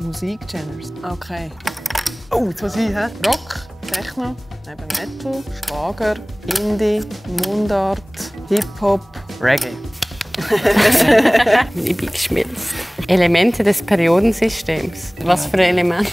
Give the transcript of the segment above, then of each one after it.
Musikgenres. Okay. Oh, jetzt muss ich, hä? Rock, Techno, eben Metal, Schlager, Indie, Mundart, Hip-Hop, Reggae. Liebe geschmilzt. Elemente des Periodensystems. Was für Elemente?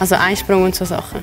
Also Einsprung und so Sachen.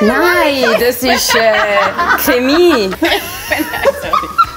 Nein, das ist äh, Chemie.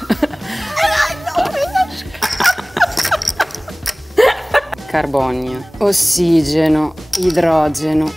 Carbonio, ossigeno, idrogeno,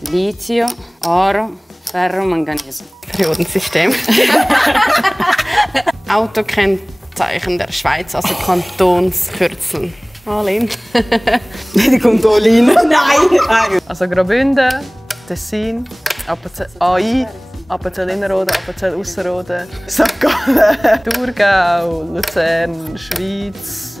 litio, oro, ferro, manganese. Periodensystem. Autokennzeichen der Schweiz, also Kantonskürzel. Alin. Die kommt Olin. Nein! Also Graubünden, Tessin, Appenzell AI, Appenzell Innerrhoden, Appenzell Ausserrhoden, St. Gallen, Thurgau, Luzern, Schweiz,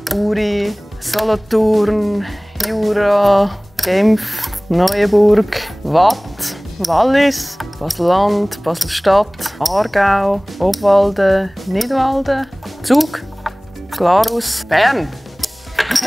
Uri, Solothurn, Jura, Genf, Neuenburg, Watt, Wallis, Basel-Land, Basel-Stadt, Aargau, Obwalden, Nidwalden, Zug, Glarus, Bern.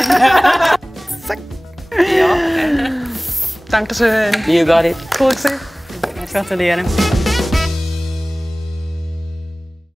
Zack. ja. Dankeschön. You got it. Cool gewesen. Gratuliere.